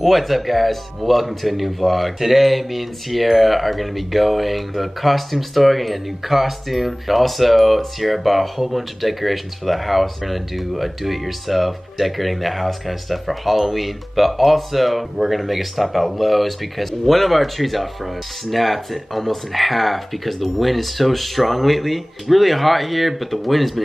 What's up guys? Welcome to a new vlog. Today me and Sierra are gonna be going to a costume store, getting a new costume. And also Sierra bought a whole bunch of decorations for the house. We're gonna do a do-it-yourself, decorating the house kind of stuff for Halloween. But also we're gonna make a stop at Lowe's because one of our trees out front snapped almost in half because the wind is so strong lately. It's really hot here, but the wind has been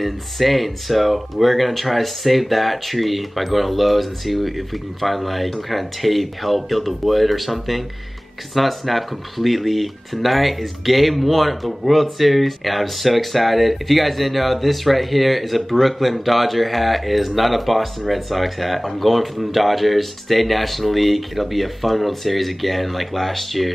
insane. So we're gonna try to save that tree by going to Lowe's and see if we can find like some kind of tape help heal the wood or something because it's not snapped completely. Tonight is game one of the World Series and I'm so excited. If you guys didn't know, this right here is a Brooklyn Dodger hat. It is not a Boston Red Sox hat. I'm going for the Dodgers, stay National League. It'll be a fun World Series again like last year.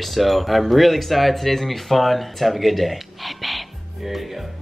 So I'm really excited. Today's gonna be fun. Let's have a good day. Hey babe. You ready to go?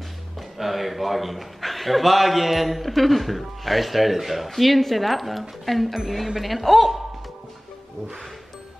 Oh, you're vlogging. You're vlogging! I already started though. You didn't say that though. And I'm eating a banana. Oh!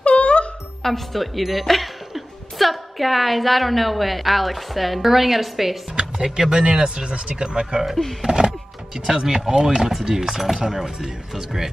Oh, I'm still eating it. What's up guys? I don't know what Alex said. We're running out of space. Take your banana so it doesn't stick up my car. she tells me always what to do, so I'm telling her what to do. It feels great.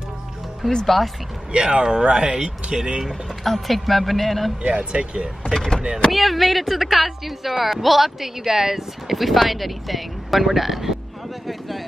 Who's bossy? Yeah, right. Kidding. I'll take my banana. Yeah, take it. Take your banana. We have made it to the costume store. We'll update you guys if we find anything when we're done. How the heck did I end up with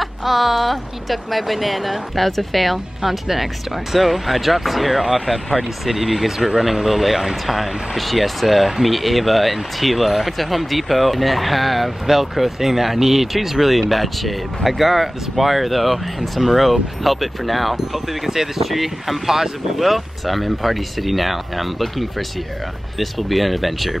Aw, he took my banana. That was a fail. On to the next store. So, I dropped Sierra off at Party City because we're running a little late on time. Because she has to meet Ava and Tila. Went to Home Depot and didn't have Velcro thing that I need. She's really in bad shape. I got this wire though and some rope. Help it for now. Hopefully we can save this tree. I'm positive we will. So I'm in Party City now and I'm looking for Sierra. This will be an adventure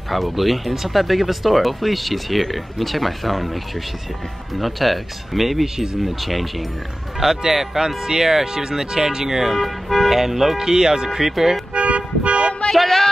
probably. And it's not that big of a store. Hopefully she's here. Let me check my phone, make sure she's here. No text. Maybe she's in the changing room. Update, I found Sierra. She was in the changing room. And low key, I was a creeper. Oh my Shut God. up!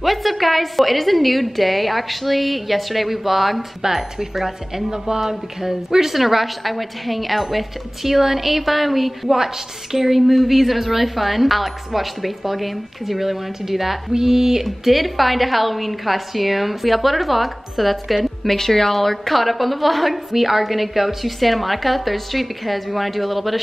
What's up guys? So it is a new day actually. Yesterday we vlogged, but we forgot to end the vlog because we were just in a rush. I went to hang out with Tila and Ava and we watched scary movies. It was really fun. Alex watched the baseball game because he really wanted to do that. We did find a Halloween costume. We uploaded a vlog, so that's good. Make sure y'all are caught up on the vlogs. We are gonna go to Santa Monica, 3rd Street because we wanna do a little bit of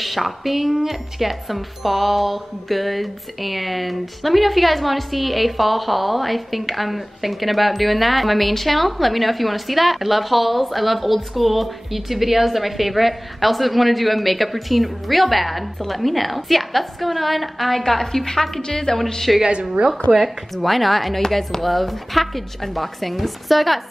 shopping to get some fall goods and let me know if you guys wanna see a fall haul. I think I'm thinking about doing that on my main channel. Let me know if you wanna see that. I love hauls. I love old school YouTube videos. They're my favorite. I also wanna do a makeup routine real bad, so let me know. So yeah, that's what's going on. I got a few packages I wanted to show you guys real quick. Why not? I know you guys love package unboxings. So I got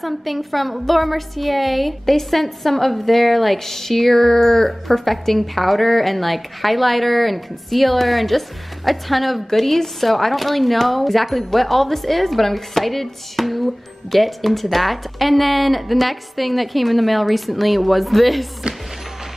something from Laura Mercier. They sent some of their like sheer perfecting powder and like highlighter and concealer and just a ton of goodies. So I don't really know exactly what all this is, but I'm excited to get into that. And then the next thing that came in the mail recently was this.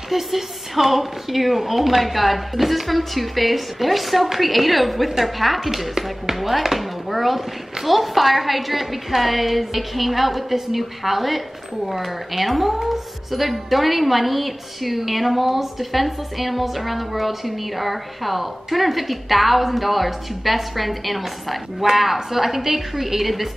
This is so cute. Oh my god. This is from Too Faced. They're so creative with their packages. Like what in the world? It's a little fire hydrant because they came out with this new palette for animals. So they're donating money to animals, defenseless animals around the world who need our help. $250,000 to Best Friends Animal Society. Wow. So I think they created this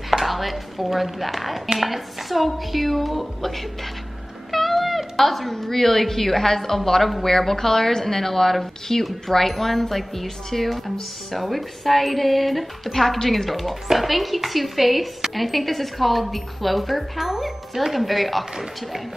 palette for that. And it's so cute. Look at that. It's really cute. It has a lot of wearable colors and then a lot of cute bright ones like these two. I'm so excited. The packaging is adorable. So thank you Too Faced. And I think this is called the Clover palette. I feel like I'm very awkward today.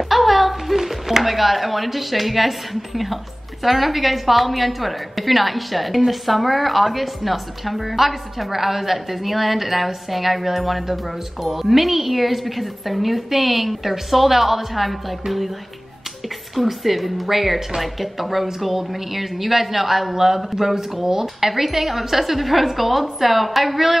Oh well. oh my god, I wanted to show you guys something else. So I don't know if you guys follow me on Twitter. If you're not, you should. In the summer, August, no, September, August, September, I was at Disneyland and I was saying I really wanted the rose gold mini ears because it's their new thing. They're sold out all the time. It's like really like exclusive and rare to like get the rose gold mini ears. And you guys know I love rose gold. Everything I'm obsessed with rose gold. So I really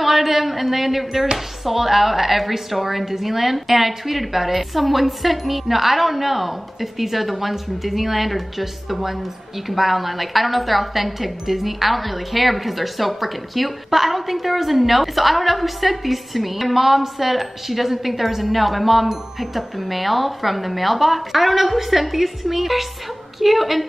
wanted them and they, they were sold out at every store in Disneyland. And I tweeted about it. Someone sent me no I don't know if these are the ones from Disneyland or just the ones you can buy online. Like I don't know if they're authentic Disney I don't really care because they're so freaking cute. But I don't think there was a note. So I don't know who sent these to me. My mom said she doesn't think there was a note. My mom picked up the mail from the mailbox. I don't know who sent these to me. They're so cute and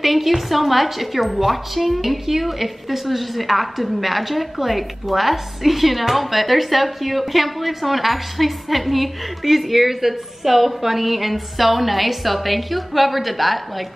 thank you so much if you're watching. Thank you if this was just an act of magic, like bless, you know, but they're so cute. I can't believe someone actually sent me these ears. That's so funny and so nice. So thank you whoever did that. Like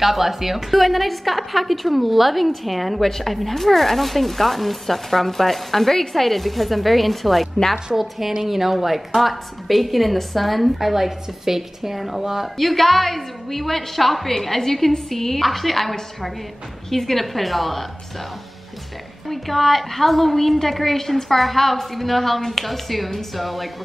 God bless you. Ooh, and then I just got a package from Loving Tan, which I've never, I don't think, gotten stuff from, but I'm very excited because I'm very into like natural tanning, you know, like hot bacon in the sun. I like to fake tan a lot. You guys, we went shopping. As you can see, actually I went to Target. He's gonna put it all up, so it's fair. We got Halloween decorations for our house, even though Halloween's so soon, so like we're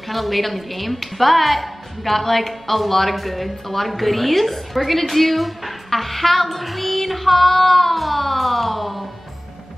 kind of late on the game. But we got like a lot of goods, a lot of goodies. We're gonna do a Halloween haul.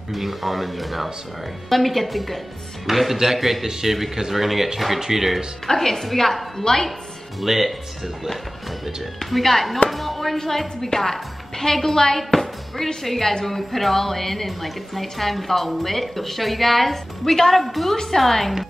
I'm eating almonds right now, sorry. Let me get the goods. We have to decorate this year because we're gonna get trick-or-treaters. Okay, so we got lights. Lit. It says lit, like legit. We got normal orange lights. We got peg lights. We're gonna show you guys when we put it all in and like it's nighttime, it's all lit. We'll show you guys. We got a boo sign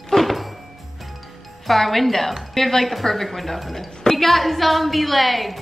for our window. We have like the perfect window for this. We got zombie legs.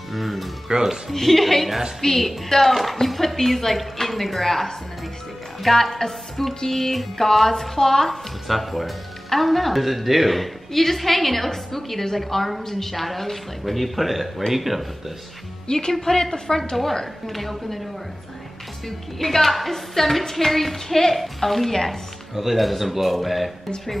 Mmm, gross. He hates feet. So you put these like in the grass and then they stick out. Got a spooky gauze cloth. What's that for? I don't What know. does it do? You just hang it, it looks spooky. There's like arms and shadows. Like Where do you put it? Where are you gonna put this? You can put it at the front door. When they open the door, it's like spooky. We got a cemetery kit. Oh yes. Hopefully that doesn't blow away. It's pretty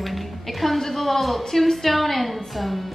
windy. It comes with a little tombstone and some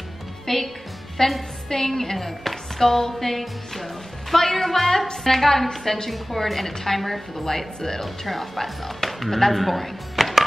fake fence thing and a skull thing, so. Spider webs! And I got an extension cord and a timer for the light so that it'll turn off by itself. But that's Mm. boring.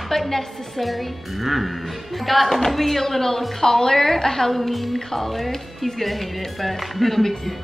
But necessary. Mmm. I got Louis a little collar, a Halloween collar. He's gonna hate it, but it'll be cute.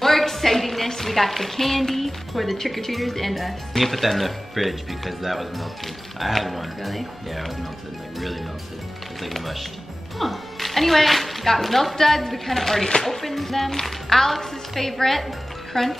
More excitingness, we got the candy for the trick-or-treaters and us. You need to put that in the fridge because that was melted. I had one. Really? Yeah, it was melted, like really melted. It was like mushed. Huh. Anyway, got milk duds. We kind of already opened them. Alex's favorite, Crunch.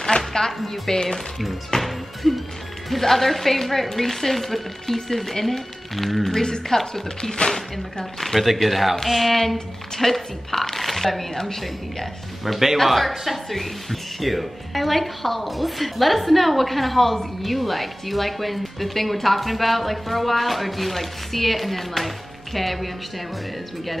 I've got you, babe. Mm, it's. His other favorite, Reese's with the pieces in it. Mm. Reese's cups with the pieces in the cups. We're the good house. And Tootsie Pops. I mean, I'm sure you can guess. We're That's our Baywatch. accessory. Cute. I like hauls. Let us know what kind of hauls you like. Do you like when the thing we're talking about like for a while or do you like to see it and then like, okay, we understand what it is, we get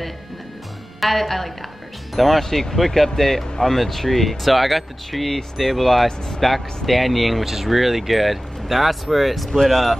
it, and then move on? I, I like that version. So I want to see a quick update on the tree. So I got the tree stabilized, it's back standing, which is really good. That's where it split up.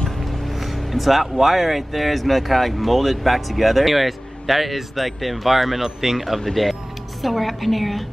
And so that wire right there is gonna kind of like mold it back together. Anyways, that is like the environmental thing of the day. So we're at Panera.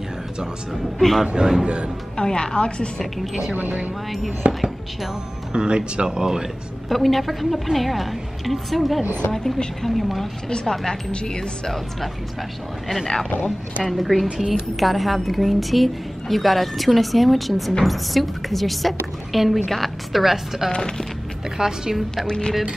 Yeah, it's awesome. I'm not feeling good. Oh yeah, Alex is sick in case you're wondering why. He's like chill. I'm like chill always. But we never come to Panera and it's so good, so I think we should come here more often. Just got mac and cheese, so it's nothing special. And an apple. And the green tea. You gotta have the green tea. You got a tuna sandwich and some soup because you're sick. And we got the rest of the costume that we needed.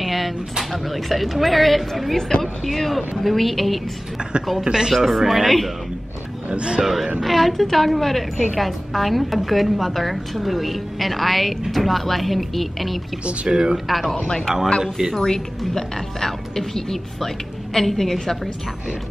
And I'm really excited to wear it. It's gonna be so cute. Louis ate goldfish so this morning. random. That's so random. I had to talk about it. Okay, guys, I'm a good mother to Louis, and I do not let him eat any people's food at all. Like, I I, will freak the f out if he eats like anything except for his cat food.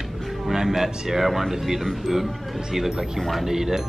When I met Sierra, I wanted to feed him food because he looked like he wanted to eat it.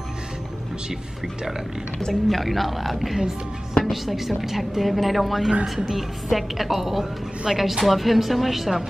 And she freaked out at me. I was like, no, you're not allowed because I'm just like so protective, and I don't want him to be sick at all. Like, I just love him so much, so.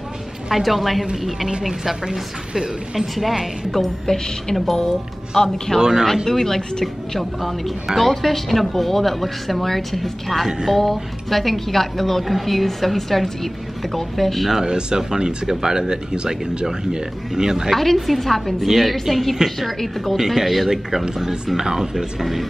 I don't let him eat anything except for his food. And today, goldfish in a bowl on the counter. no, and Louis likes to jump on the counter. Goldfish in a bowl that looks similar to his cat bowl. So I think he got a little confused, so he started to eat the goldfish. No, it was so funny. He took a bite of it and he's like enjoying it. And he had like I didn't see this happen. So Yeah. you're saying he for sure ate the goldfish? Yeah, he had like crumbs on his mouth. It was funny.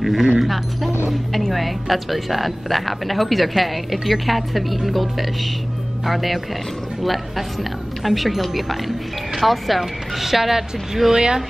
Mhm. Not today. Anyway, that's really sad that that happened. I hope he's okay. If your cats have eaten goldfish, are they okay? Let us know. I'm sure he'll be fine. Also, shout out to Julia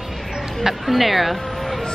at Panera.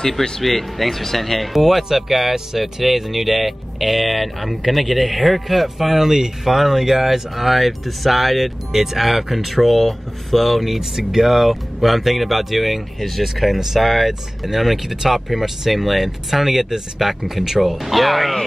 Super sweet. Thanks for saying hey. What's up guys? So today is a new day and I'm gonna get a haircut finally. Finally guys, I've decided it's out of control. The flow needs to go. What I'm thinking about doing is just cutting the sides and then I'm gonna keep the top pretty much the same length. It's time to get this back in control. Oh, yeah,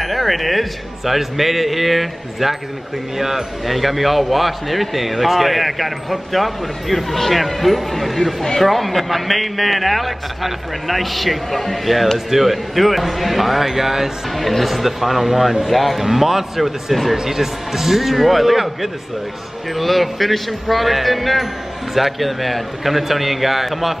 there it is. So I just made it here. Zach is gonna clean me up and he got me all washed and everything. It looks Oh, good. yeah, I got him hooked up with a beautiful shampoo from a beautiful girl. I'm with my main man, Alex. Time for a nice shape up. Yeah, let's do it. Do it. All right, guys, and this is the final one. Zach, a monster with the scissors. He just destroyed. Look how good this looks. Get a little finishing product Yeah. in there. Zach, you're the man. Come to Toni and Guy. Come off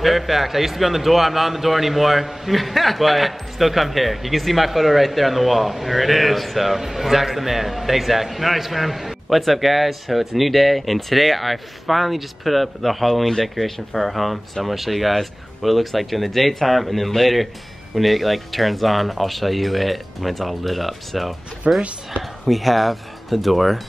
Fairfax. I used to be on the door. I'm not on the door anymore. but still come here. You can see my photo right there on the wall. There it You know, is. so Zach's right. the man. Thanks, Zach. Nice, man. What's up guys? So it's a new day and today I finally just put up the Halloween decoration for our home. So I'm gonna show you guys what it looks like during the daytime and then later when it like turns on, I'll show you it when it's all lit up. So first we have the door.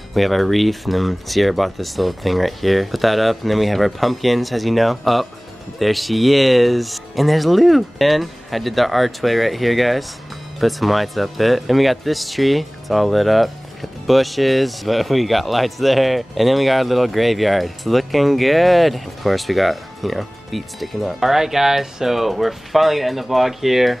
We have our wreath and then Sierra bought this little thing right here. Put that up and then we have our pumpkins as you know up. There she is. And there's Lou. And I did the archway right here guys. Put some lights up it. Then we got this tree. It's all lit up. Got the bushes, but we got lights there. And then we got our little graveyard. It's looking good. Of course, we got, you know, feet sticking up. All right, guys, so we're finally gonna end the vlog here.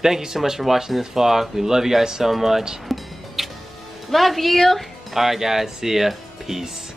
Thank you so much for watching this vlog. We love you guys so much. Love you. All right, guys, see ya. Peace.